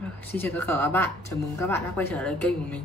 Vâng, xin chào tất cả các bạn, chào mừng các bạn đã quay trở lại kênh của mình.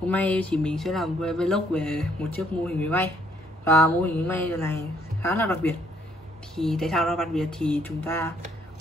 Hôm nay thì mình sẽ làm vlog về một chiếc mô hình máy bay. Và mô hình máy bay này khá là đặc biệt. Thì tại sao nó đặc biệt thì chúng ta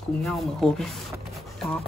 cùng nhau mở hộp nhé. Đó.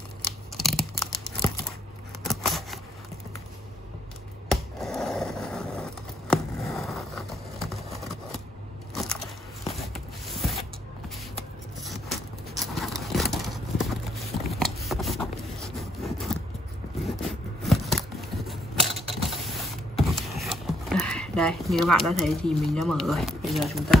Đây như các bạn đã thấy thì mình đã mở rồi. Bây giờ chúng ta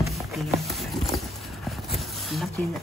lắp trên này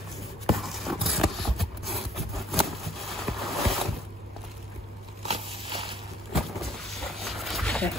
đây.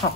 họ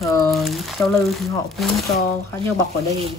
ờ, trao lư thì họ cũng cho khá nhiều bọc ở đây.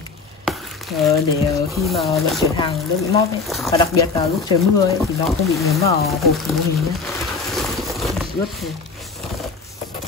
Ờ, để khi mà vận chuyển hàng nó bị móp ấy. Và đặc biệt là lúc trời mưa ấy, thì nó không bị ngấm vào hộp mô hình nhé ướt thì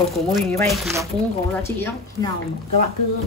hộp của mô hình máy bay thì nó cũng có giá trị lắm. Nào, các bạn cứ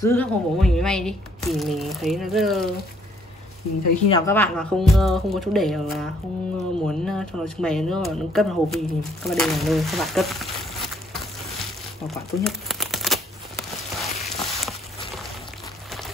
giữ các hộp của mô hình máy bay đi. Thì mình thấy nó rất là mình thấy khi nào các bạn mà không ờ, không có chỗ để hoặc là không ờ, muốn ờ, cho nó trưng bày nữa mà nó cất vào hộp thì các bạn đây là nơi các bạn cất. Bảo quản tốt nhất.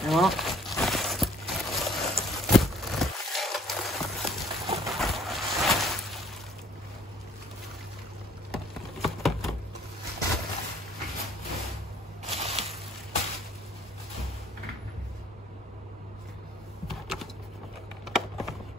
Đó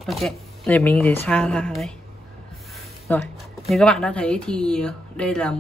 ok để mình để xa ra đây. Rồi như các bạn đã thấy thì đây là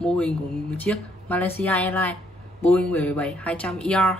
mô hình của một chiếc Malaysia Airlines Boeing 777 200 ER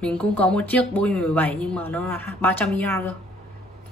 mình cũng có một chiếc Boeing 777 nhưng mà nó là 300 ER cơ.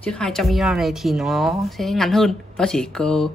Chiếc 200 ER này thì nó sẽ ngắn hơn nó chỉ có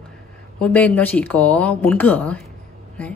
mỗi bên nó chỉ có bốn cửa thôi. Đấy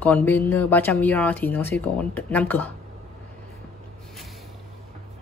còn bên ờ, 300 ER thì nó sẽ có 5 cửa.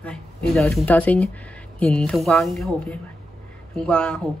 Đây, bây giờ chúng ta sẽ nhìn thông qua những cái hộp như vậy hôm qua hộp.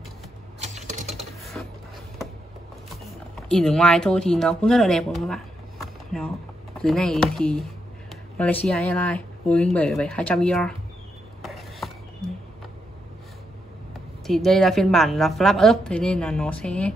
In ở ngoài thôi thì nó cũng rất là đẹp rồi các bạn. Nó dưới này thì Malaysia Airlines Boeing 777 200 ER thì đây là phiên bản là flap up thế nên là nó sẽ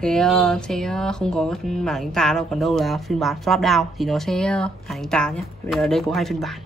thế uh, sẽ ờ, không có bản đánh tà đâu còn đâu là phiên bản flap down thì nó sẽ ờ, uh, đánh tà nhé bây giờ đây có hai phiên bản.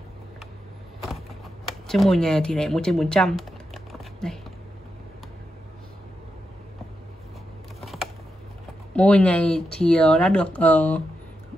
Trên mùa nhà thì lại một trên 400 đây mô hình này thì uh, đã được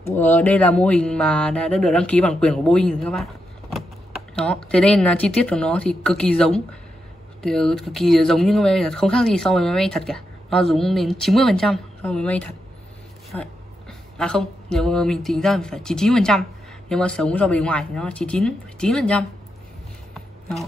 uh, đây là mô hình mà đã, đã được đăng ký bản quyền của Boeing rồi các bạn. Đó thế nên là chi tiết của nó thì cực kỳ giống thì, uh, cực kỳ giống như máy bay thật không khác gì so với máy bay thật cả. Nó giống đến 90 phần trăm so với máy bay thật. Đấy. à không nếu mà mình tính ra phải 99 phần trăm nếu mà sống do bề ngoài thì nó 99 9 phần trăm. Đó.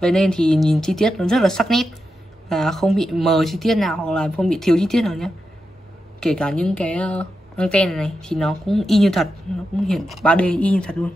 Vậy nên thì nhìn chi tiết nó rất là sắc nét và không bị mờ chi tiết nào hoặc là không bị thiếu chi tiết nào nhé kể cả những cái uh, anten này thì nó cũng y như thật nó cũng hiện 3D y như thật luôn.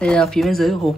Đây là phía bên dưới của hộp.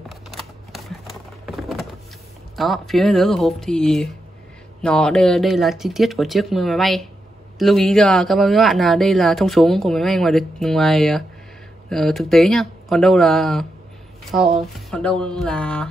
Đó phía bên dưới của hộp thì nó đây đây là chi tiết của chiếc máy bay. Lưu ý là các bạn là đây là thông số của máy bay ngoài được ngoài uh, thực tế nhá. Còn đâu là còn đâu là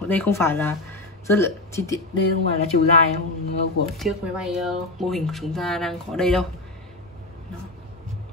đây không phải là rất là chi tiết đây không phải là chiều dài của chiếc máy bay uh, mô hình của chúng ta đang có đây đâu. Đó.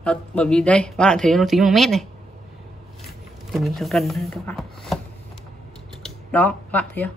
Đó, bởi vì đây các bạn thấy nó tính bằng mét này. Thì mình thường cần các bạn. Đó các bạn thấy không?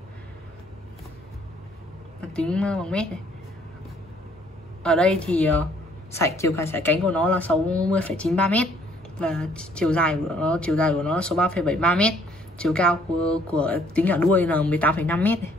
Nó tính ờ, bằng mét này. Ở đây thì uh, sải chiều dài sải cánh của nó là 60,93 mét. Và chiều dài của nó chiều dài của nó là 63,73 mét. Chiều cao của, của tính cả đuôi là 18,5 mét này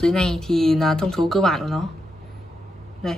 dưới này thì là thông số cơ bản của nó. Đây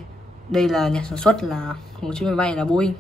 đây là nhà sản xuất là một chiếc máy bay là Boeing.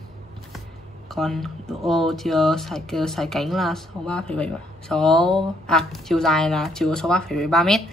Còn độ chiều sải sải cánh là 63,7 6 à chiều dài là chiều 63,73 m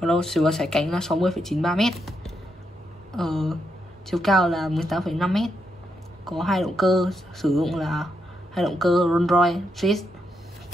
còn đâu chiều sải cánh là 60,93 m Ờ, chiều cao là 18,5 m có hai động cơ sử dụng là hai động cơ Rolls-Royce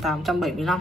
875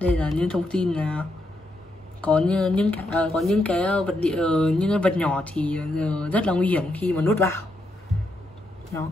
đây là những thông tin là có như những à, có những cái ờ, vật liệu ờ, những cái vật nhỏ thì ờ, rất là nguy hiểm khi mà nuốt vào. Nó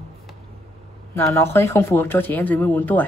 là nó không không phù hợp cho trẻ em dưới 14 tuổi.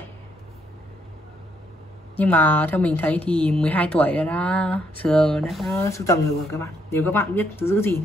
Nhưng mà theo mình thấy thì 12 tuổi đã sửa đã sưu tầm rồi các bạn. Nếu các bạn biết giữ gì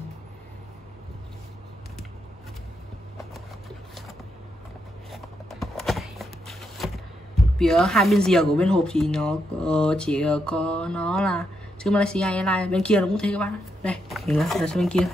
phía hai bên rìa của bên hộp thì nó uh, chỉ ờ, có nó là chữ Malaysia Airlines bên kia nó cũng thế các bạn đây mình là ra bên kia.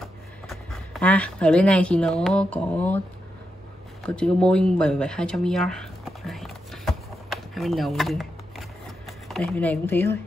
À ở bên này thì nó có có chữ Boeing 77200 ER đây hai bên đầu như này đây bên này cũng thế thôi.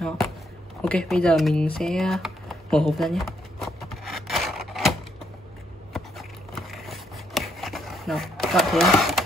Đó. Ok bây giờ mình sẽ mở hộp ra nhé. Đó các bạn thấy không?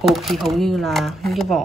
Hộp thì hầu như là những cái vỏ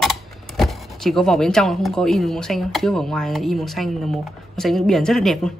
chỉ có vỏ bên trong là không có in màu xanh chứ ở ngoài là in màu xanh là một màu xanh biển rất là đẹp luôn.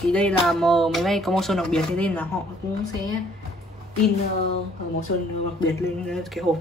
Thì đây là mờ máy bay có màu sơn đặc biệt thế nên là họ cũng sẽ in uh, màu sơn đặc biệt lên cái hộp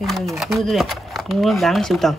nên là cũng rất đẹp cũng đáng để sưu tầm.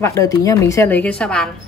Bạn đợi tí nha, mình sẽ lấy cái sa bàn.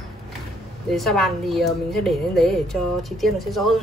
Để sa bàn thì ờ, mình sẽ để lên đấy để cho chi tiết nó sẽ rõ hơn.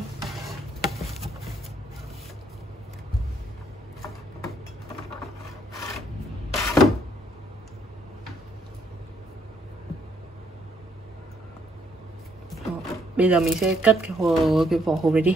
Bây giờ mình sẽ cất cái, hồ, cái vỏ hộp này đi.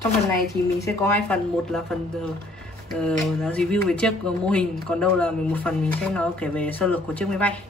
Trong phần này thì mình sẽ có hai phần. Một là phần uh, uh, review về chiếc ờ, mô hình. Còn đâu là một phần mình sẽ nói kể về sơ lược của chiếc máy bay.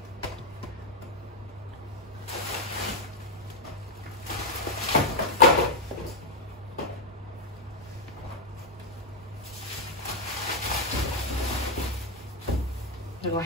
Được rồi,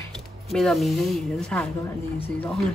bây giờ mình sẽ nhìn đến sàn các bạn nhìn thấy rõ hơn.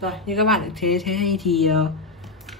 Rồi như các bạn thấy thế này thì uh,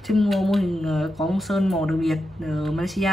trên mua mô hình uh, có một sơn màu đặc biệt uh, Malaysia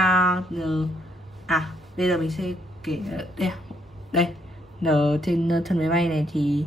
uh, à bây giờ mình sẽ kể uh, đây đây ở trên uh, thân máy bay này thì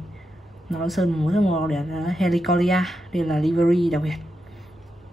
nó sơn một rất màu đẹp helicolia đây là livery đặc biệt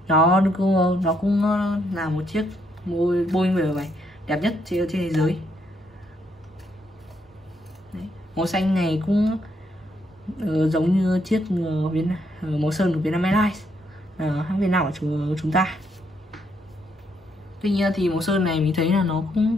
nó cũng nó cũng là một chiếc Boeing 777 đẹp nhất trên trên thế giới Đấy. màu xanh này cũng uh, giống như chiếc ờ, uh, Việt uh, ờ, màu sơn của Vietnam Airlines. Uh, hãng Việt Nam của chúng, chúng ta. Tuy nhiên thì màu sơn này mình thấy là nó cũng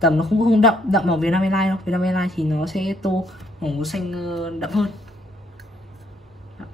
tầm nó không không đậm đậm màu Vietnam Airlines đâu. Vietnam Airlines thì nó sẽ tô màu xanh đậm hơn.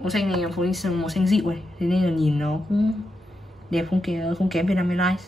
Màu xanh này màu xanh, màu xanh dịu này. Thế nên là nhìn nó cũng đẹp không kém không kém Vietnam Airlines.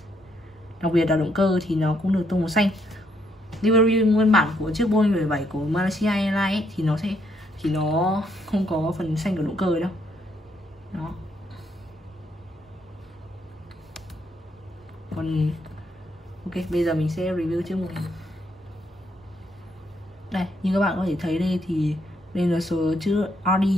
Đặc biệt là động cơ thì nó cũng được tô màu xanh. Livery nguyên bản của chiếc Boeing 77 của Malaysia Airlines ấy, thì nó sẽ thì nó không có phần xanh của động cơ đâu. Đó. Còn ok bây giờ mình sẽ review chiếc màn đây như các bạn có thể thấy đây thì đây là số chữ RD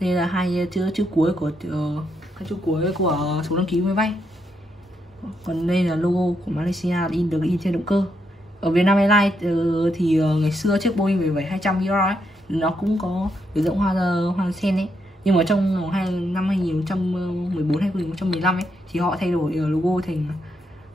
đây là hai chữ chữ cuối của uh, chữ cuối của số đăng ký máy bay. Còn đây là logo của Malaysia in được in trên động cơ. Ở Vietnam Airlines uh, thì uh, ngày xưa chiếc Boeing 77200 euro ấy nó cũng có biểu tượng hoa ờ, hoa sen ấy. Nhưng mà trong hai năm 2014 ờ, hay 2015 ấy thì họ thay đổi ờ, logo thành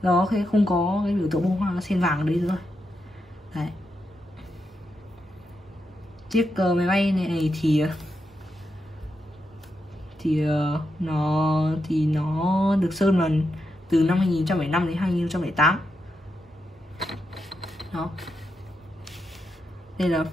nó không có cái biểu tượng bông hoa sen vàng đấy nữa. Đấy. Chiếc uh, máy bay này thì thì uh, nó thì nó được sơn lần từ năm 2005 đến 2008 đó. Đây là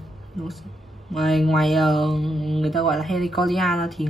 ngoài ngoài uh, người ta gọi là helicolia ra thì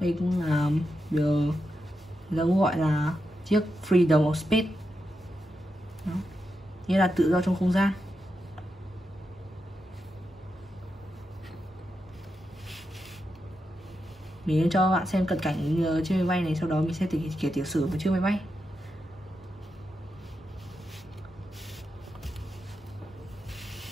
đây cũng là uh, người ta cũng gọi là chiếc freedom of space. Đó. nghĩa là tự do trong không gian. Mình sẽ cho bạn xem cận cảnh uh, chiếc máy bay này sau đó mình sẽ kể, kể tiểu sử về chiếc máy bay.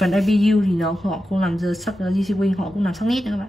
Phần IBU thì nó họ cũng làm giờ sắc GC Wing họ cũng làm sắc nét nữa các bạn.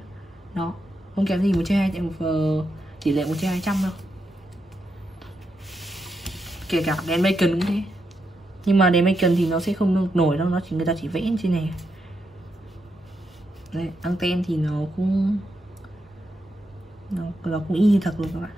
Đó không kém gì một trên hai uh, tỷ lệ một trên hai trăm đâu. Kể cả đèn bacon cũng thế. Nhưng mà đèn bacon thì nó sẽ không được nổi đâu nó chỉ người ta chỉ vẽ trên này. Đấy anten thì nó cũng nó, nó cũng y như thật luôn các bạn.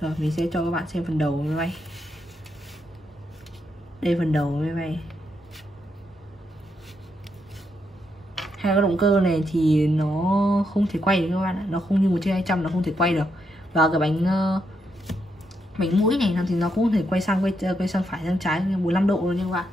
Rồi mình sẽ cho các bạn xem phần đầu máy bay. Đây phần đầu máy bay. Hai cái động cơ này thì nó không thể quay được các bạn ạ. Nó không như một chiếc 200 nó không thể quay được. Và cái bánh ờ, bánh mũi này thì nó cũng có thể quay sang quay ờ, quay sang phải sang trái 45 độ luôn nha các bạn.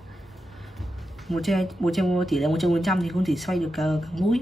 Một chiếc một chiếc tỷ lệ một trăm phần trăm thì không thể xoay được ờ, cả, cả mũi.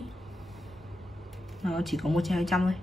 Nó chỉ có một chiếc 200 thôi.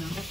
Đó.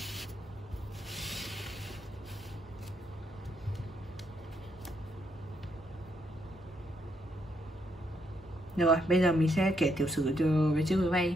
Rồi, bây giờ mình sẽ kể tiểu sử về chiếc máy bay.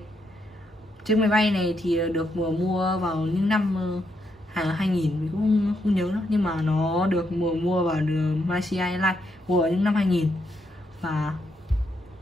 Chiếc máy bay này thì được mùa mua vào những năm ờ, hàng 2000 mình cũng không nhớ nữa. Nhưng mà nó được mùa mua vào đường Malaysia Airlines mua vào những năm 2000 và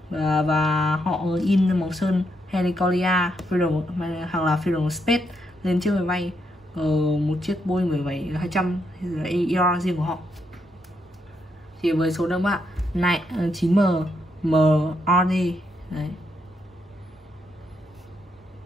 và, và họ in màu sơn Helicolia Freedom hoặc là Freedom Space lên chiếc máy bay uh, một chiếc Boeing 17 200 ER riêng của họ. Thì với số đông bạn ờ, này 9M MRD đấy.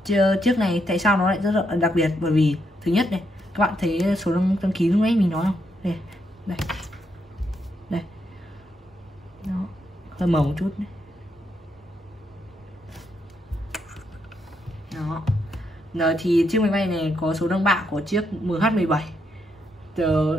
Chứ, chiếc này tại sao nó lại rất là đặc biệt? Bởi vì thứ nhất này các bạn thấy số đăng, đăng ký lúc nãy mình nói không? Đây đây. Đây. Nó hơi mở một chút đấy đó. Ờ, thì chiếc máy bay này có số đăng bạ của chiếc MH17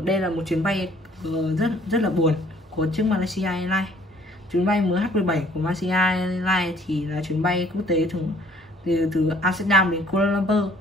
đây là một chuyến bay ờ, rất rất là buồn của chiếc Malaysia Airlines. Chuyến bay MH17 của Malaysia Airlines thì là chuyến bay quốc tế từ từ từ Amsterdam đến Kuala Lumpur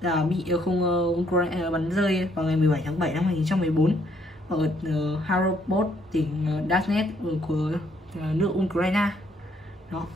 đã bị ờ, không uh, bắn rơi vào ngày 17 tháng 7 năm 2014 ở uh, tỉnh uh, của uh, nước Ukraine. Đó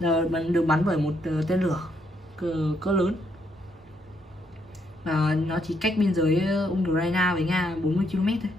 giờ được bắn bởi một uh, tên lửa cỡ lớn và nó chỉ cách biên giới ờ, Ukraine với Nga 40 km thôi.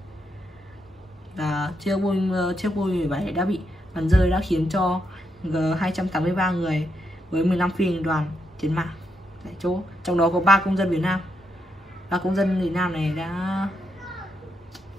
Và chiếc Boeing chiếc Boeing 17 đã bị bắn rơi, đã khiến cho G283 người với 15 phi hành đoàn thiệt mạng tại chỗ. Trong đó có ba công dân Việt Nam. Ba công dân Việt Nam này đã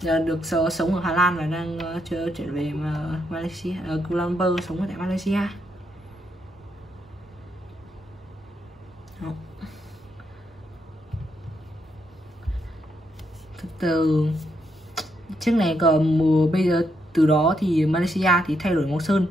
ờ, được sống ở Hà Lan và đang chuyển về Malaysia ở Kuala Lumpur sống ở tại Malaysia Đó từ chiếc này còn mùa bây giờ từ đó thì Malaysia thì thay đổi màu sơn.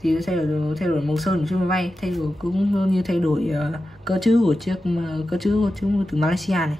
Thì thay đổi thay đổi màu sơn của chiếc máy bay thay đổi cũng như thay đổi uh, cơ chữ của chiếc uh, cơ chữ của chiếc từ Malaysia này.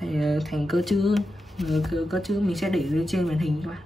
Thành uh, ờ, thành cơ chữ uh, cơ, cơ chữ mình sẽ để lên trên màn hình các bạn.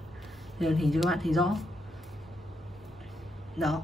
Để màn hình cho các bạn thấy rõ. Đó.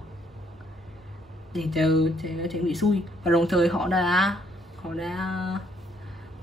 Để chờ tránh bị xui. Và đồng thời họ đã họ đã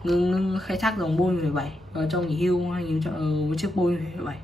ngưng, ngưng khai thác dòng Boeing 17 ở trong nghỉ hưu hay như chọn uh, chiếc Boeing 17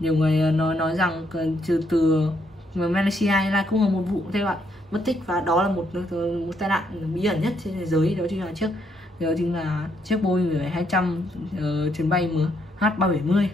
nhiều người ờ, nói nói rằng từ từ Malaysia là cũng là một vụ thế bạn mất tích và đó là một ờ, một tai nạn bí ẩn nhất trên thế giới đó chính là chiếc đó chính là chiếc Boeing 200 uh, chuyến bay MH370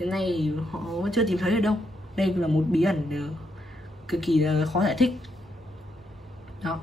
hiện nay họ vẫn chưa tìm thấy ở đâu. Đây là một bí ẩn ờ, cực kỳ khó giải thích. Đó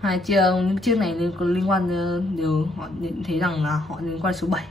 hai chiếc những chiếc này liên, liên quan ờ, đều họ nhận thấy rằng là họ liên quan số 7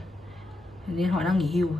nên họ đang nghỉ hưu.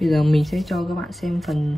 Bây giờ mình sẽ cho các bạn xem phần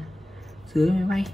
dưới máy bay.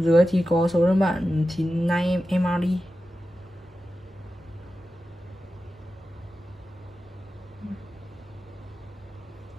Dưới thì có số đơn bạn 99 MRD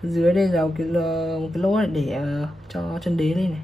dưới đây là một cái một cái lỗ để uh, cho chân đế lên này.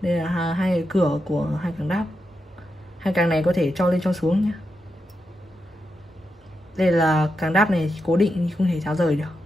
Đây là hai, hai cái cửa của hai càng đáp. Hai càng này có thể cho lên cho xuống nhé đây là càng đáp này cố định không thể tháo rời được.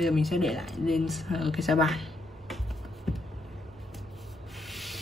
Bây giờ mình sẽ để lại lên cái xa bài.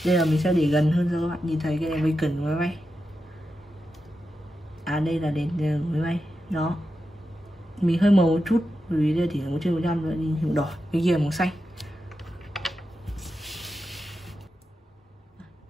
Đây là mình sẽ để gần hơn cho các bạn. Nhìn thấy cái này với cần máy bay. À đây là đèn máy bay. Đó. Mình hơi màu một chút vì đây chỉ là một trên một trăm rồi nhìn hiệu đỏ. Cái kia là màu xanh.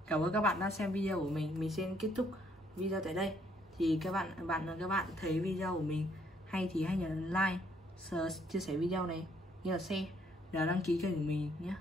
Cảm ơn các bạn đã xem video của mình. Mình xin kết thúc video tại đây. Thì các bạn bạn các bạn thấy video của mình hay thì hãy nhấn like chia sẻ video này. Như là share và đăng ký kênh của mình nhé.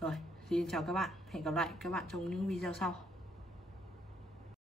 Rồi, xin chào các bạn. Hẹn gặp lại các bạn trong những video sau.